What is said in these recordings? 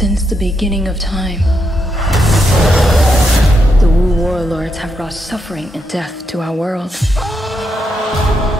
Since the beginning of time, the Wu warlords have brought suffering and death to our world.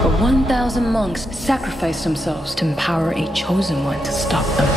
But 1,000 monks sacrificed themselves to empower a chosen one to stop them.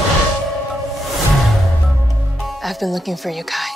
I've been looking for you, Kai.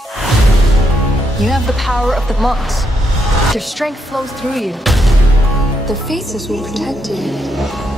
You have the power of the monks. Their strength flows through you. Their faces will protect you.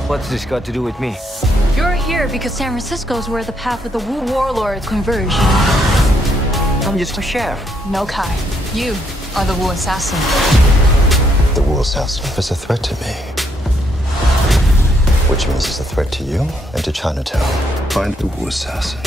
What's this got to do with me? You're here because San Francisco is where the path of the Wu warlords converge. I'm just a sheriff. No, Kai. You are the Wu assassin. The Wu assassin is a threat to me. Which means it's a threat to you and to Chinatown. Find the Wu assassin.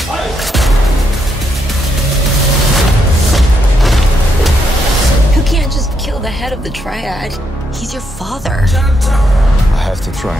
Can't kill the head of the triad. He's your father. I have to try.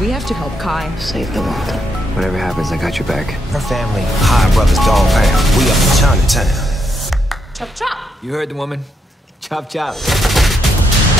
We have to help Kai. Save the world. Whatever happens, I got your back. Her family, High Brothers Dog Pound. We up in Chinatown. Chop chop. You heard the woman. Chop chop.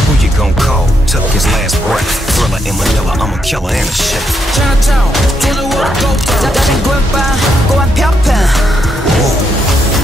Who you gonna call? Took his last breath. Thriller in Manila, I'm a killer and a chef. Chinatown, 21 go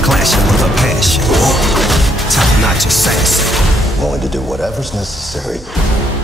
Clashing with a passion. Top notch assassin. Willing to do whatever's necessary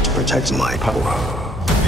to protect my power.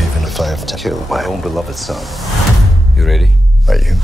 Even if I have to kill my own beloved son. You ready? Are you?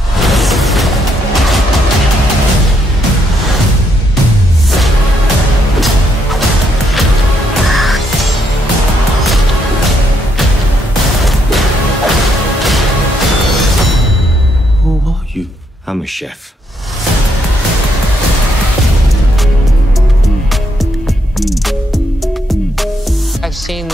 Who are you? I'm a chef.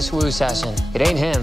This Wu assassin. It ain't him.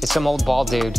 It's some old bald dude.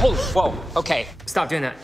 Holy, whoa, okay, stop doing that.